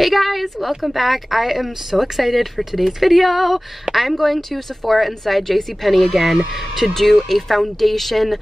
Hey guys, welcome back. I am so excited for today's video. I'm going to Sephora inside JCPenney again to do a foundation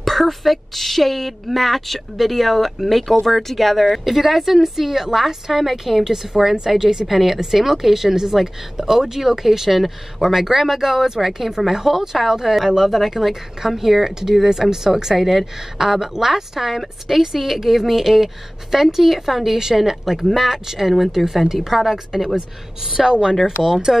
perfect shade match video makeover together. If you guys didn't see, last time I came to Sephora inside JCPenney at the same location, this is like the OG location where my grandma goes, where I came from my whole childhood. I love that I can like come here to do this. I'm so excited. Um, last time, Stacy gave me a Fenty foundation like match and went through Fenty products and it was so wonderful. So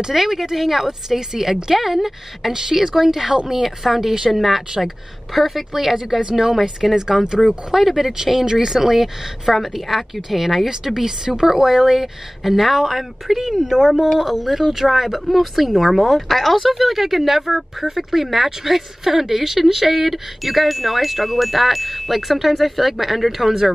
today we get to hang out with Stacy again and she is going to help me foundation match like perfectly as as you guys know, my skin has gone through quite a bit of change recently from the Accutane. I used to be super oily and now I'm pretty normal, a little dry, but mostly normal. I also feel like I can never perfectly match my foundation shade. You guys know I struggle with that. Like sometimes I feel like my undertones are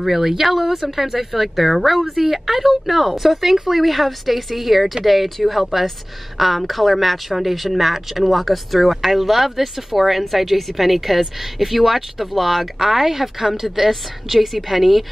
really yellow, sometimes I feel like they're rosy, I don't know. So thankfully we have Stacy here today to help us um, color match, foundation match, and walk us through. I love this Sephora inside JCPenney because if you watch the vlog, I have come to this J.C. JCPenney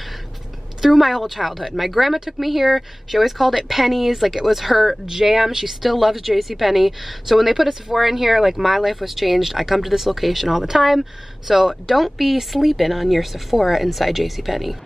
through my whole childhood. My grandma took me here. She always called it Pennies, like it was her jam. She still loves J.C. JCPenney. So when they put a Sephora in here, like my life was changed. I come to this location all the time. So don't be sleeping on your Sephora inside J.C. JCPenney.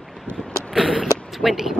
it's windy.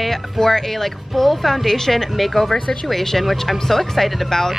Today for a like full foundation makeover situation, which I'm so excited about.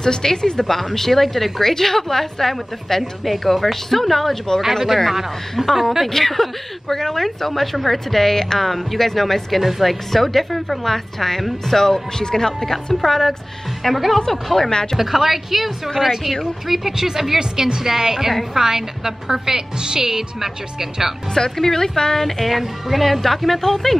So Stacy's the bomb. She like did a great job last time with the Fenty makeover. She's so knowledgeable. We're gonna learn. oh, thank you. We're gonna learn so much from her today. Um, you guys know my skin is like so different from last time. So she's gonna help pick out some products and we're gonna also color match. The Color IQ. So we're color gonna take IQ. three pictures of your skin today okay. and find the perfect shade to match your skin tone. So it's gonna be really fun and we're gonna document the whole thing.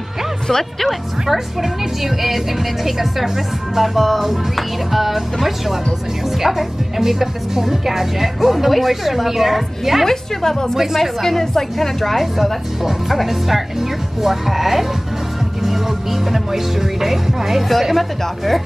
Yeah. So let's do it. First, what I'm gonna do is I'm gonna take a surface level read of the moisture levels in your skin. Okay. And we've got this cool new gadget. Ooh, the moisture, moisture levels. Yeah. Moisture levels, because my skin levels. is like kind of dry, so that's cool. Okay. I'm gonna start in your forehead. It's gonna give me a little beep and a moisture reading. All right. I feel like I'm at the doctor.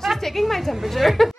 She's taking my temperature.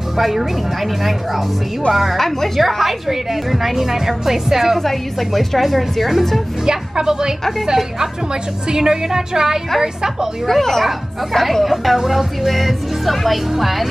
Wow, you're reading 99, girl. So you are. I'm moisturized. You're hydrated. You're 99 every place. So because I use like moisturizer and serum and stuff. Yeah, probably. Okay. So you're optimal moisture. So you know you're not dry. You're very supple. You're cool. ready to go. Okay. So what I'll do is just a light cleanse.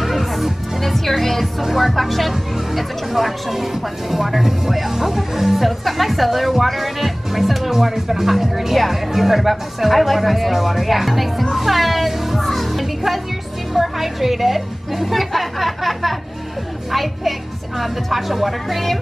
And this here is Sephora Collection. It's a triple action cleansing water and oil. Okay. So it's got my micellar water in it. My Micellar water's been a hot ingredient. Yeah. If you heard about micellar I like water. micellar water. Yeah. yeah. Nice and cleansed. And because you're super hydrated. I picked um, the Tatcha water cream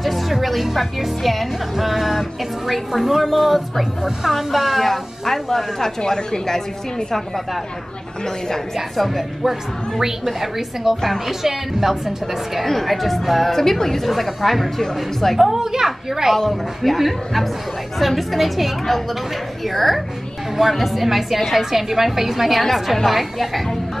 just to really prep your skin. Um, it's great for normal, it's great for combo. Yeah, I love the Tatcha water cream, guys. You've seen me talk about that like a million times. Yeah, so good. Works great with every single foundation, melts into the skin. Mm. I just love. Some people use it as like a primer too. They just like. Oh yeah, you're right. All over. Yeah, mm -hmm. absolutely. So I'm just gonna take a little bit here and warm this in my sanitized hand. Do you mind if I use my hands no, to apply? Yeah. Okay.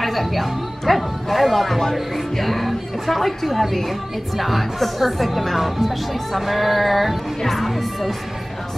How does that feel? Good. I love the water cream. Yeah. It's not like too heavy. It's not. It's the perfect amount. Especially summer. Yeah. Is so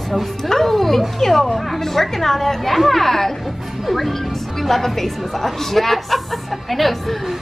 so smooth. Oh, thank you. Gosh. I've been working on it. Yeah. Great. We love a face massage. Yes. I know.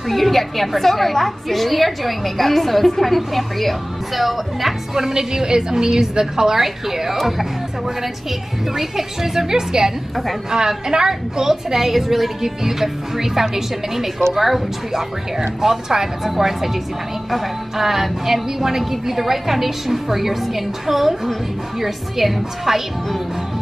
For you to get pampered so today. relaxing. Usually you're doing makeup, so it's kind of pamper you. So next, what I'm going to do is I'm going to use the Color IQ. Okay. So we're going to take three pictures of your skin. Okay. Um, and our goal today is really to give you the free foundation mini makeover, which we offer here all the time at Sephora inside JCPenney. Okay. Um, and we want to give you the right foundation for your skin tone, mm -hmm. your skin type, mm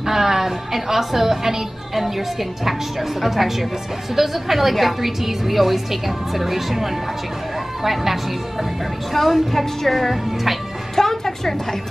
um, and also any and your skin texture, so the okay. texture of your skin. So those are kind of like yeah. the three T's we always take in consideration when matching your when matching perfect foundation. Tone, texture, type. Tone, texture texture and type.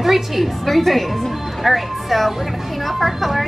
three T's, three T's. All right, so we're gonna clean off our color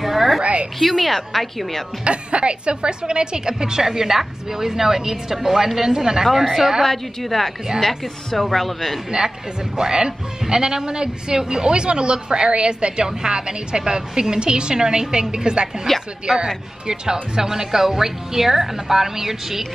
here. Right. Cue me up. I cue me up. All right, so first we're gonna take a picture of your neck because we always know it needs to blend into the neck Oh, I'm area. so glad you do that because Yes. neck is so relevant. neck is important. And then I'm gonna do, you always wanna look for areas that don't have any type of pigmentation or anything because that can mess Yeah, with your, okay. your tone. So I'm gonna go right here on the bottom of your cheek.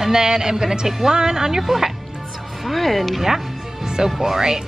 And then I'm gonna take one on your forehead. So fun. Yeah, so cool, right?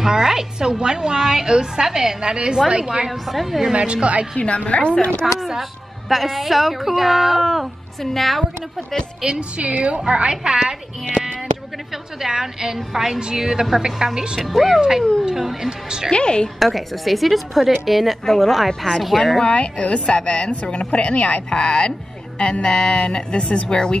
All right, so 1Y07, that is like your, 1Y07. your magical IQ number. Oh so my gosh. up. That is so cool. So now we're gonna put this into our iPad and we're gonna filter down and find you the perfect foundation for your type, tone, and texture. Yay. Okay, so Stacey just put it in the little iPad So here. 1Y07, so we're gonna put it in the iPad. And then this is where we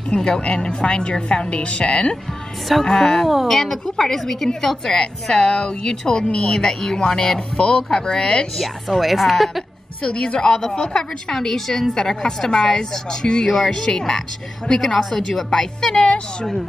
can go in and find your foundation. So cool. Uh, and the cool part is we can filter it. So you told me that you wanted full coverage. yes, always. Um, so these are all the full coverage foundations that are customized to your shade match. We can also do it by finish um,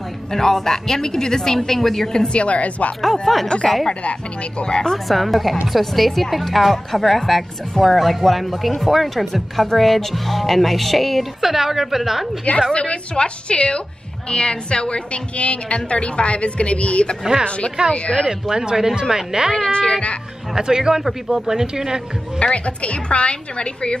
and all of that. And we can do the same thing with your concealer as well. Oh, fun. Which is all Okay. part of that mini makeover. Awesome. Okay, so Stacy picked out Cover FX for like what I'm looking for in terms of coverage and my shade. So now we're gonna put it on. Is Yeah, so we're we doing? swatched two. And so we're thinking N35 is going to be the perfect Yeah, shade look how good it blends right into my neck. Right into your neck. That's what you're going for, people. Blend into your neck. All right, let's get you primed and ready for your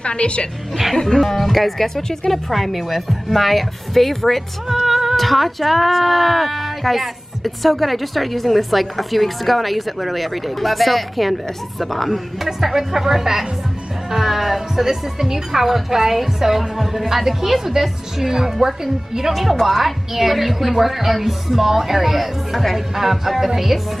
foundation. Guys, guess what she's gonna prime me with? My favorite ah, Tatcha. Tatcha, Guys, yes. It's so good. I just started using this like a few weeks ago and I use it literally every day. Love Silk it. canvas. It's the bomb. I'm gonna start with Cover FX. Um, so this is the new power play. So uh, the key is with this to work in, you don't need a lot and you can work in small areas Okay. um, of the face. Does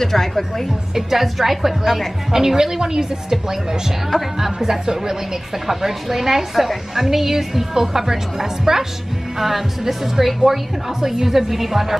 it dry quickly? It does dry quickly. Okay. And you really want to use a stippling motion. Okay. Because that's what really makes the coverage lay nice. So Okay. I'm going to use the full coverage press brush. Um, so this is great. Or you can also use a beauty blender.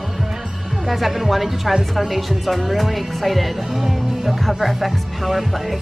Guys, I've been wanting to try this foundation, so I'm really excited. The Cover FX Power Play.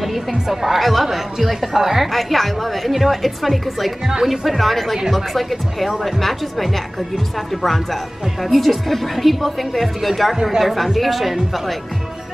What do you think so far? I love it. Do you like the color? I, yeah, I love it. And you know what? It's funny because like when you put it on, it like looks like it's pale, but it matches my neck. Like you just have to bronze up. Like that's You just gotta bronze People think they have to go darker with their foundation, but like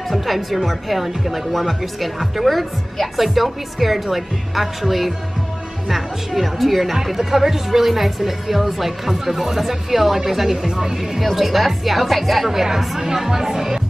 sometimes you're more pale and you can like warm up your skin afterwards. Yes. So like don't be scared to like actually match, you know, to your neck. The coverage is really nice and it feels like comfortable. It doesn't feel like there's anything on it. Feels weightless? Yeah. Okay, it's good. Super weightless.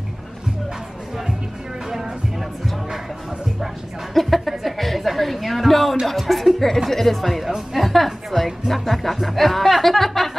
Is it, is it hurting you at all? No, no, it. It's, it is funny though. It's like knock, knock, knock, knock, knock.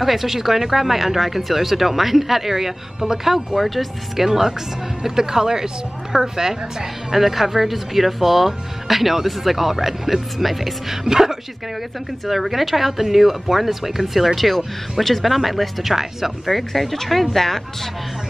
Okay, so she's going to grab my under eye concealer, so don't mind that area. But look how gorgeous the skin looks. Like the color is perfect, Perfect. and the coverage is beautiful. I know this is like all red. It's my face. But she's gonna go get some concealer. We're gonna try out the new Born This Way concealer too, which has been on my list to try. So I'm very excited to try that,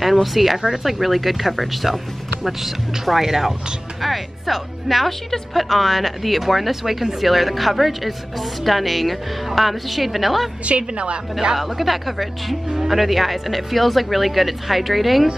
and we'll see. I've heard it's like really good coverage, so let's try it out. All right, so now she just put on the Born This Way concealer. The coverage is stunning. Um, this is shade Vanilla. Shade vanilla. Vanilla. Look at that coverage under the eyes, and it feels like really good. It's hydrating,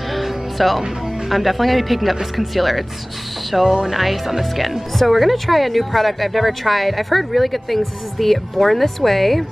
so I'm definitely gonna be picking up this concealer. It's so nice on the skin. So we're gonna try a new product I've never tried. I've heard really good things. This is the Born This Way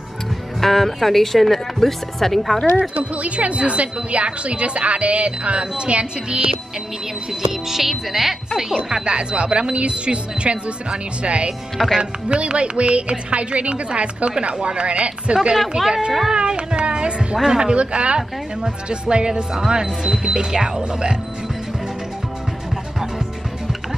um, foundation loose setting powder. completely translucent, but we actually just added um, tan to deep and medium to deep shades in it, so Oh, cool. you have that as well. But I'm going to use translucent on you today. Okay. Um, really lightweight. It's hydrating because it has coconut water in it, so good Coconut if you water. get dry under eyes. Wow. Now have you look up, Okay. and let's just layer this on so we can bake you out a little bit.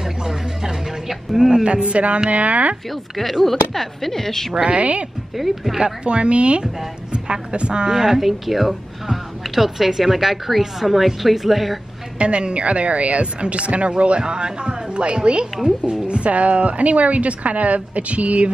Mm, Let that sit on there. feels good. Ooh, look at that finish. Pretty. Right. Very pretty. Up for me. Let's pack this on. Yeah, thank you. I told Stacey, I'm like, I crease. I'm like, please layer. and then in your other areas, I'm just gonna roll it on lightly. Ooh. So anywhere we just kind of achieve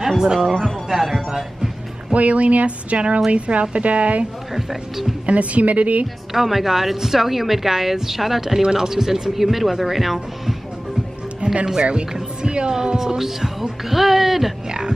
a little better, but oiliness generally throughout the day. Perfect. And this humidity. Oh my god, it's so humid, guys. Shout out to anyone else who's in some humid weather right now. And then where we conceal. Looks so good. Yeah.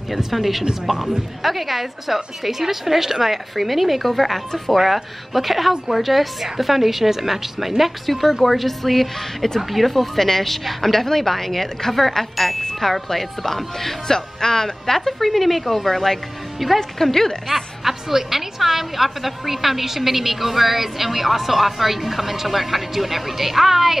Yeah, this foundation is bomb. Okay guys, so Stacy just finished my free mini makeover at Sephora. Look at how gorgeous the foundation is. It matches my neck super gorgeously. It's a beautiful finish. I'm definitely buying it. The Cover FX Power Play, it's the bomb. So um, that's a free mini makeover. Like, you guys could come do this. Yes, absolutely. Anytime we offer the free foundation mini makeovers and we also offer, you can come in to learn how to do an everyday eye,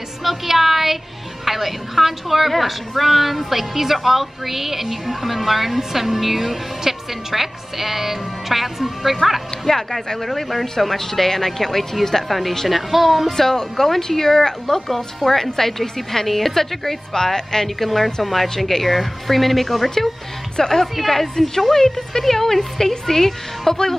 a smoky eye, highlight and contour, yeah. blush and bronze. Like these are all free and you can come and learn some new tips and tricks and try out some great products. Yeah, guys, I literally learned so much today and I can't wait to use that foundation at home. So go into your local Sephora inside JCPenney. It's such a great spot and you can learn so much and get your free mini makeover too. So I hope you guys enjoyed this video and Stacy. Hopefully we'll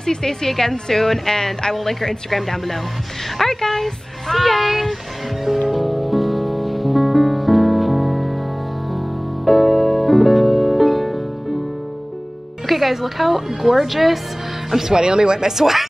see Stacy again soon and I will link her Instagram down below. All right guys, Bye. see ya. Okay guys, look how gorgeous. I'm sweaty, let me wipe my sweat.